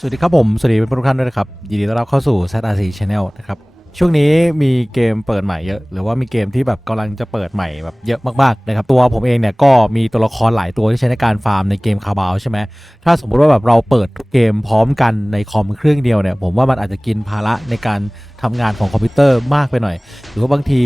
สวัสดีครับผม สวัสดีเป็นทุกท่านด้วยนะครับ ยินดีต้อนรับเข้าสู่ ZRC Channel นะครับ ช่วงนี้มีเกมเปิดใหม่เยอะหรือว่ามีเกมที่แบบกำลังจะเปิดใหม่แบบเยอะมากๆนะครับตัวผมเองเนี่ยก็มีตัวละครหลายตัวที่ใช้ในการฟาร์มในเกมคาบาวใช่ไหมถ้าสมมุติว่าแบบเราเปิดเกมพร้อมกันในคอมเครื่องเดียวเนี่ยผมว่ามันอาจจะกินภาระในการทำงานของคอมพิวเตอร์มากไปหน่อย หรือว่าบางที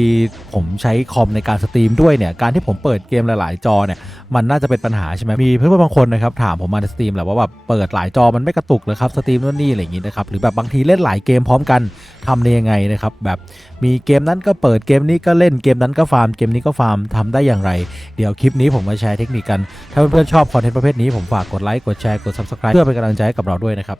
ผมใช้คอมในการสตรีมด้วยเนี่ยการที่ผมเปิดเกมหลาย ๆ จอเนี่ยมันน่าจะเป็นปัญหาใช่ไหมมีเพื่อนๆบางคนนะครับถามผมมาในสตรีมแหละว่าแบบเปิดหลายจอมันไม่กระตุกเลยครับสตรีมนู่นนี่อะไรอย่างงี้นะครับหรือแบบบางทีเล่นหลายเกมพร้อมกันทำได้ยังไงนะครับ แบบมีเกมนั้นก็เปิดเกมนี้ก็เล่นเกมนั้นก็ฟาร์มเกมนี้ก็ฟาร์มทำได้อย่างไร เดี๋ยวคลิปนี้ผมมาแชร์เทคนิคกัน ถ้าเพื่อนๆชอบคอนเทนต์ประเภทนี้ผมฝากกดไลค์กดแชร์กด subscribe เพื่อเป็นกำลังใจให้กับเราด้วยนะครับ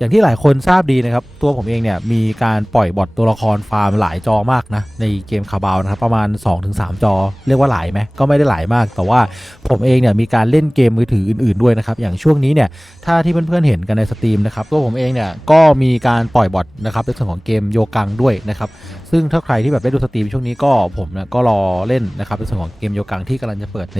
อย่างที่หลายคนทราบดีนะครับ ตัวผมเองเนี่ยมีการปล่อยบอทตัวละครฟาร์มหลายจอมากนะ ในเกมคาบาวนะครับ ประมาณ 2-3 จอ เรียกว่าหลายไหมก็ไม่ได้หลายมาก แต่ว่าผมเองเนี่ยมีการเล่นเกมมือถืออื่นๆด้วยนะครับ อย่างช่วงนี้เนี่ยถ้าที่เพื่อนๆเห็นกันในสตรีมนะครับตัวผมเองเนี่ยก็มีการปล่อยบอทนะครับในส่วนของเกมโยกังด้วยนะครับซึ่งถ้าใครที่แบบได้ดูสตรีมช่วงนี้ก็ผมเนี่ยก็รอเล่นนะครับในส่วนของเกมโยกังที่กำลังจะเปิดใน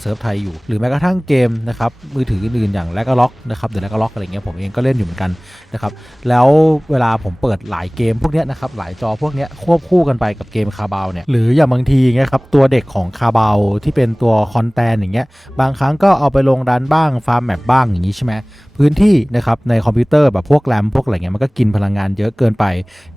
เซิร์ฟไทยอยู่ หรือแม้กระทั่งเกมนะครับมือถืออื่นๆอย่างแลกล็อกนะครับเดี๋ยวแลกล็อกอะไรเงี้ยผมเองก็เล่นอยู่เหมือนกันนะครับแล้วเวลาผมเปิดหลายเกมพวกเนี้ยนะครับหลายจอพวกเนี้ยควบคู่กันไปกับเกมคาบาวเนี่ยหรืออย่างบางทีเงี้ยครับตัวเด็กของคาบาวที่เป็นตัวคอนแทนอย่างเงี้ยบางครั้งก็เอาไปลงดันบ้างฟาร์มแมปบ้างอย่างนี้ใช่ไหมพื้นที่นะครับในคอมพิวเตอร์แบบพวกแรมพวกอะไรเงี้ยมันก็กินพลังงานเยอะเกินไป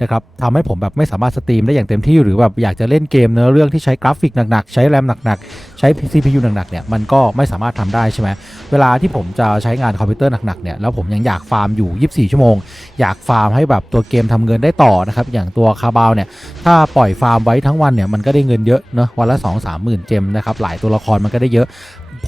นะครับทำให้ผมแบบไม่สามารถสตรีมได้อย่างเต็มที่หรือแบบอยากจะเล่นเกมเนื้อเรื่องที่ใช้กราฟิกหนักๆ ใช้แรมหนักๆ ใช้ CPU หนักๆเนี่ยมันก็ไม่สามารถทำได้ใช่ไหมเวลาที่ผมจะใช้งานคอมพิวเตอร์หนักๆเนี่ยแล้วผมยังอยากฟาร์มอยู่ 24 ชั่วโมง อยากฟาร์มให้แบบตัวเกมทำเงินได้ต่อนะครับอย่างตัวคาบาวเนี่ยถ้าปล่อยฟาร์มไว้ทั้งวันเนี่ยมันก็ได้เงินเยอะเนอะวันละ 2 3หมื่นเจมนะครับหลายตัวละครมันก็ได้เยอะ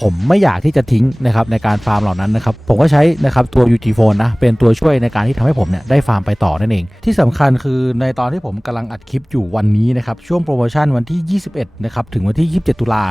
ผมไม่อยากที่จะทิ้งนะครับในการฟาร์มเหล่านั้นนะครับผมก็ใช้นะครับตัว UT Phone นะเป็นตัวช่วยในการที่ทำให้ผมเนี่ยได้ฟาร์มไปต่อนั่นเอง ที่สำคัญคือในตอนที่ผมกำลังอัดคลิปอยู่วันนี้นะครับช่วงโปรโมชั่นวันที่ 21 นะครับถึงวันที่ 27 ตุลา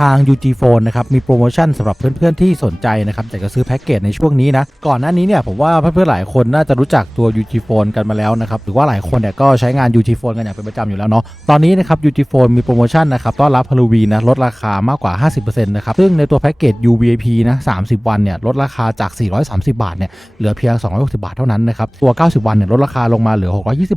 ทาง UT Phone นะครับมีโปรโมชั่นสำหรับเพื่อนๆที่สนใจนะครับอยากจะซื้อแพ็กเกจในช่วงนี้นะก่อนหน้านี้เนี่ยผมว่าเพื่อนๆหลายคนน่าจะรู้จักตัว UT Phone กันมาแล้วนะครับหรือว่าหลายคนเนี่ยก็ใช้งาน UT Phone กันอย่างเป็นประจำอยู่แล้วเนาะตอนนี้นะครับ UT Phone มีโปรโมชั่นนะครับต้อนรับฮาโลวีนนะลดราคามากกว่า 50%นะครับซึ่งในตัวแพ็กเกจ UVIP นะ30 วันเนี่ยลดราคาจาก430 บาทเนี่ยเหลือเพียง 260 บาทเท่านั้นนะครับตัว 90 วันเนี่ยลดราคาลงมาเหลือ 620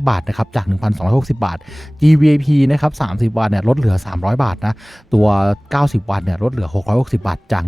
บาทนะครับจาก 1,260 บาท GVP นะครับ30 วันเนี่ยลดเหลือ 300 บาทนะตัว 90 วันเนี่ยลดเหลือ 660 บาทจาก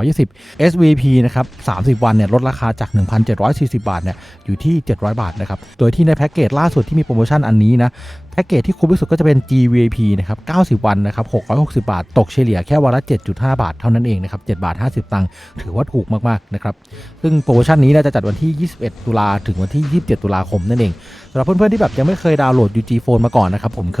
1,320 SVP นะครับ30 วันเนี่ยลดราคาจาก 1,740 บาทเนี่ยอยู่ที่ 700 บาทนะครับโดยที่ในแพ็กเกจล่าสุดที่มีโปรโมชั่นอันนี้นะแพ็กเกจที่คุ้มที่สุดก็จะเป็น GVP นะครับ 90 วันนะครับ 660 บาท ตกเฉลี่ยแค่วันละ 7.5 บาทเท่านั้นเองนะครับ 7 บาท 50 ตังค์ ถือว่าถูกมาก ๆ นะครับ ซึ่งโปรโมชั่นนี้นะจะจัดวันที่ 21 ตุลาถึงวันที่ 27 ตุลาคมนั่นเองสำหรับเพื่อนๆที่แบบยังไม่เคยดาวน์โหลด UG Phone มาก่อนนะครับผมเค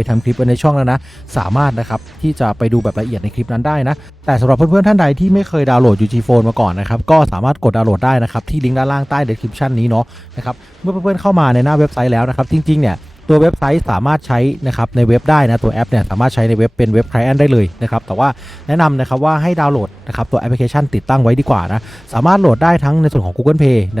ยทำคลิปไว้ในช่องแล้วนะ สามารถนะครับที่จะไปดูแบบละเอียดในคลิปนั้นได้นะ แต่สำหรับเพื่อนๆท่านใดที่ไม่เคยดาวน์โหลด UG Phone มาก่อนนะครับก็สามารถกดดาวน์โหลดได้นะครับที่ลิงก์ด้านล่างใต้ description นี้เนาะนะครับเมื่อเพื่อนๆเข้ามาในหน้าเว็บไซต์แล้วนะครับจริงๆเนี่ย ตัวเว็บไซต์สามารถใช้นะครับในเว็บได้นะตัวแอปเนี่ยสามารถใช้ในเว็บเป็นเว็บไคลเอนต์ได้เลยนะครับแต่ว่าแนะนำนะครับว่าให้ดาวน์โหลดนะครับตัวแอปพลิเคชันติดตั้งไว้ดีกว่านะสามารถโหลดได้ทั้งในส่วนของ Google Play น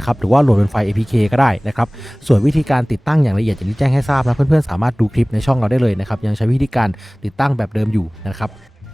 ะครับหรือว่าโหลดเป็นไฟล์ APK ก็ได้นะครับส่วนวิธีการติดตั้งอย่างละเอียดอย่างที่แจ้งให้ทราบนะเพื่อนๆสามารถดูคลิปในช่องเราได้เลยนะครับยังใช้วิธีการติดตั้งแบบเดิมอยู่นะครับ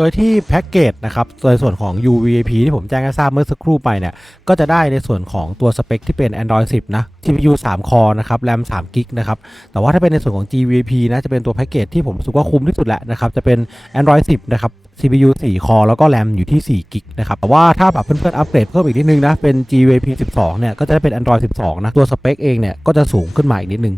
โดยที่แพ็กเกจนะครับในส่วนของ UVP ที่ผมแจ้งให้ทราบเมื่อสักครู่ไปเนี่ย ก็จะได้ในส่วนของตัวสเปคที่เป็น Android 10 นะ CPU 3 คอนะครับแรม3กิกนะครับ แต่ว่าถ้าเป็นในส่วนของ GVP นะ จะเป็นตัวแพ็กเกจที่ผมรู้สึกว่าคุ้มที่สุดแหละนะครับ จะเป็น Android 10 นะครับ CPU 4 คอแล้วก็แรมอยู่ที่4กิกนะครับแต่ว่าถ้าแบบเพื่อนๆอัปเกรดเพิ่มอีกนิดนึงนะ เป็น GVP 12 เนี่ย ก็จะได้เป็น Android 12 นะ ตัวสเปคเองเนี่ย ก็จะสูงขึ้นมาอีกนิดนึง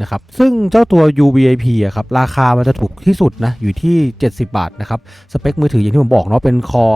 นะครับ ซึ่งเจ้าตัว UVIP อะครับ ราคามันจะถูกที่สุดนะ อยู่ที่ 70 บาทนะครับ สเปคมือถืออย่างที่ผมบอกเนาะ เป็นคอ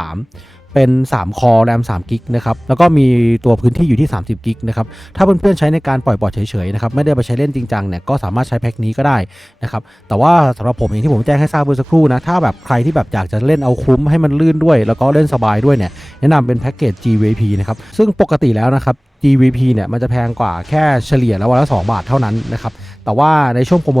3 เป็น 3 คอแรม3กิกนะครับแล้วก็มีตัวพื้นที่อยู่ที่ 30กิกนะครับถ้าเพื่อนๆใช้ในการปล่อยบอทเฉยๆนะครับไม่ได้ไปใช้เล่นจริงจังเนี่ยก็สามารถใช้แพ็คนี้ก็ได้นะครับแต่ว่าสำหรับผมเองที่ผมแจ้งให้ทราบเมื่อสักครู่นะถ้าแบบใครที่แบบอยากจะเล่นเอาคุ้มให้มันลื่นด้วย แล้วก็เล่นสบายด้วยเนี่ยแนะนำเป็นแพ็กเกจ GVP นะครับซึ่งปกติแล้วนะครับ GVP เนี่ยมันจะแพงกว่าแค่เฉลี่ยแล้ววันละ 2 บาทเท่านั้นนะครับแต่ว่าในช่วงโปรโม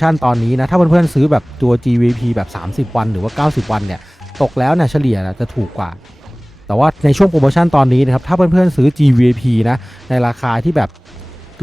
ชั่นตอนนี้นะถ้าเพื่อนๆซื้อแบบตัว GVP แบบ 30 วันหรือว่า 90 วันเนี่ยตกแล้วเนี่ยเฉลี่ยจะถูกกว่า แต่ว่าในช่วงโปรโมชั่นตอนนี้นะครับถ้าเพื่อนๆซื้อ GVP นะในราคาที่แบบ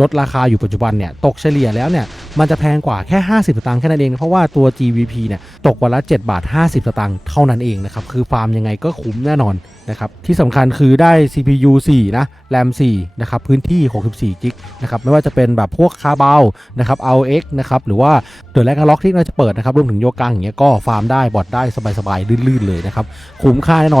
ลดราคาอยู่ปัจจุบันเนี่ยตกเฉลี่ยแล้วเนี่ยมันจะแพงกว่าแค่ 50สตางค์แค่นั้นเอง เพราะว่าตัว GVP เนี่ยตกวันละ7บาท50สตางค์เท่านั้นเองนะครับคือฟาร์มยังไงก็คุ้มแน่นอน นะครับที่สำคัญคือได้ CPU 4 นะ RAM 4 นะครับ พื้นที่ 64จิกนะครับ ไม่ว่าจะเป็นแบบพวกคาบาลนะครับ AUX นะครับ หรือว่าเดอะแลกล็อกที่เราจะเปิดนะครับ รวมถึงโยกังอย่างเงี้ยก็ฟาร์มได้บอทได้สบายๆ ลื่นๆ เลยนะครับ คุ้มค่าแน่นอ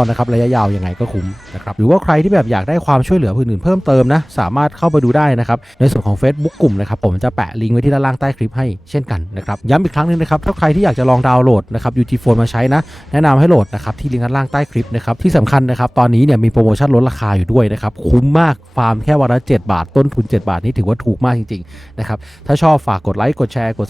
นนะครับ ระยะยาวยังไงก็คุ้มนะครับ หรือว่าใครที่แบบอยากได้ความช่วยเหลืออื่นๆเพิ่มเติมนะ สามารถเข้าไปดูได้นะครับ ในส่วนของ Facebook กลุ่มนะครับ ผมจะแปะลิงก์ไว้ที่ด้านล่างใต้คลิปให้เช่นกันนะครับ ย้ำอีกครั้งหนึงนะครับถ้าใครที่อยากจะลองดาวน์โหลดนะครับ UT Phone มาใช้นะแนะนำให้โหลดนะครับที่ลิงก์ด้านล่างใต้คลิปนะครับที่สำคัญนะครับตอนนี้เนี่ยมีโปรโมชั่นลดราคาอยู่ด้วยนะครับคุ้มมากฟาร์มแค่วันละ 7 บาท ต้นทุน 7 บาทนี่ถือว่าถูกมากจริงๆนะครับถ้าชอบฝากกดไลค์กดแชร์กด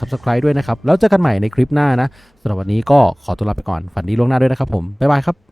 Subscribe ด้วยนะครับแล้วเจอกันใหม่ในคลิปหน้านะสำหรับวันนี้ก็ขอตัวลาไปก่อนฝันดีล่วงหน้าด้วยนะครับผมบ๊ายบายครับ